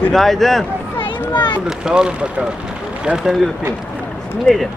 Günaydın. Sayın var. Bulduk, sağ olun bakalım. Gel seni bir öpeyim. İsmin neydi?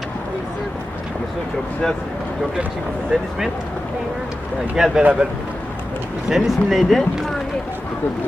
Yusuf çok güzelsin. Çok yakışıklısın. Senin ismin? Ha, Gel beraber. Senin ismin neydi?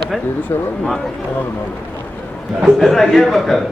Efendim? Geliş alalım mı? Alalım alalım. Berra gel bakalım.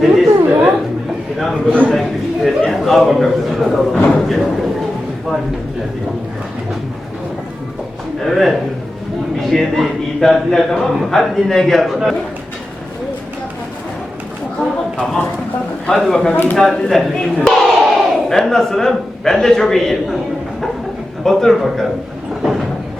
Hediyesi de ver. İnanın bu da sen küçük hediyen. Al bakalım. Gel. Evet. Bir şey değil. İyi tatiller tamam mı? Hadi dinle gel bakalım. Tamam. Hadi bakalım iyi tatiller. Ben nasılım? Ben de çok iyiyim. Otur bakalım.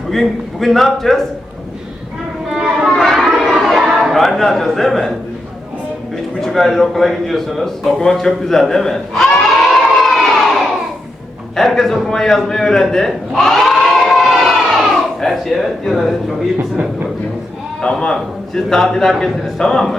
Bugün bugün ne yapacağız? Karne alacağız değil mi? Üç buçuk aydır okula gidiyorsunuz. Okumak çok güzel değil mi? Herkes okumayı yazmayı öğrendi. Her şey evet diyorlar. Çok iyi bir sınıf bu. Tamam. Siz tatil hak ettiniz tamam mı?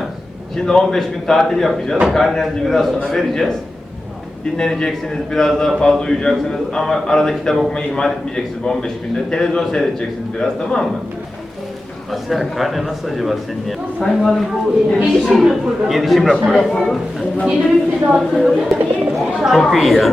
Şimdi 15 gün tatil yapacağız. Karnenizi biraz sonra vereceğiz. Dinleneceksiniz, biraz daha fazla uyuyacaksınız ama arada kitap okumayı ihmal etmeyeceksiniz bu 15 günde. Televizyon seyredeceksiniz biraz tamam mı? Asya karne nasıl acaba senin ya? Sayın Valim bu gelişim raporu. Gelişim raporu. Yeni müfredatı. Çok iyi ya.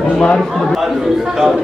Hadi bakalım.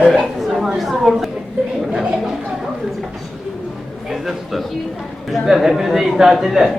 Evet. Biz de tutalım. Çocuklar hepinize iyi tatiller.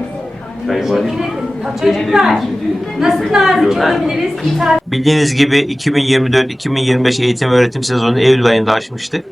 Çocuklar nasıl nazik olabiliriz? İthal Bildiğiniz gibi 2024-2025 eğitim öğretim sezonu Eylül ayında açmıştık.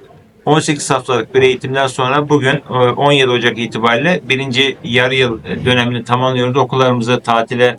18 haftalık bir eğitimden sonra bugün e, 17 Ocak itibariyle birinci yarı yıl dönemini tamamlıyoruz. Okullarımıza tatile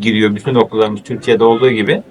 giriyor. Bütün okullarımız Türkiye'de olduğu gibi.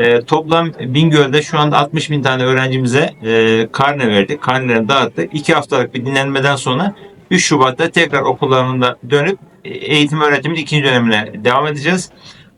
E, toplam Bingöl'de şu anda 60 bin tane öğrencimize e, karne verdik. Karnelerini dağıttık. 2 haftalık bir dinlenmeden sonra 3 Şubat'ta tekrar okullarında dönüp e, eğitim öğretimin ikinci dönemine devam edeceğiz.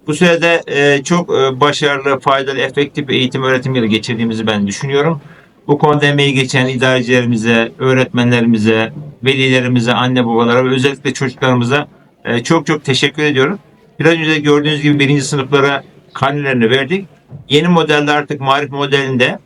Bu sürede e, çok e, başarılı, faydalı, efektif bir eğitim öğretim yılı geçirdiğimizi ben düşünüyorum. Bu konuda emeği geçen idarecilerimize, öğretmenlerimize, velilerimize, anne babalara ve özellikle çocuklarımıza e, çok çok teşekkür ediyorum. Biraz önce gördüğünüz gibi birinci sınıflara karnelerini verdik. Yeni modelde artık marif modelinde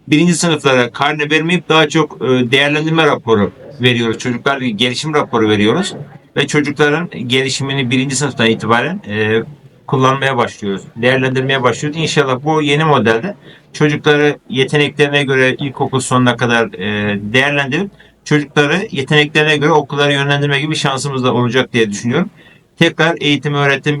birinci sınıflara karne vermeyip daha çok e, değerlendirme raporu veriyoruz. Çocuklar gelişim raporu veriyoruz. Ve çocukların gelişimini birinci sınıftan itibaren e, kullanmaya başlıyoruz. Değerlendirmeye başlıyoruz. İnşallah bu yeni modelde çocukları yeteneklerine göre ilkokul sonuna kadar e, değerlendirip çocukları yeteneklerine göre okullara yönlendirme gibi şansımız da olacak diye düşünüyorum. Tekrar eğitim öğretim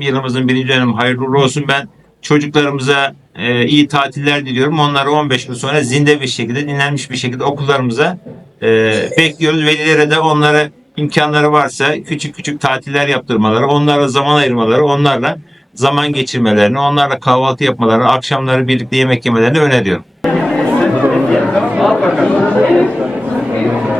yılımızın birinci dönemi hayırlı olsun. Ben çocuklarımıza e, iyi tatiller diliyorum. Onları 15 gün sonra zinde bir şekilde, dinlenmiş bir şekilde okullarımıza e, bekliyoruz. Velilere de onlara imkanları varsa küçük küçük tatiller yaptırmaları, onlara zaman ayırmaları, onlarla zaman geçirmelerini, onlarla kahvaltı yapmalarını, akşamları birlikte yemek yemelerini öneriyorum.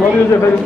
Alıyoruz efendim.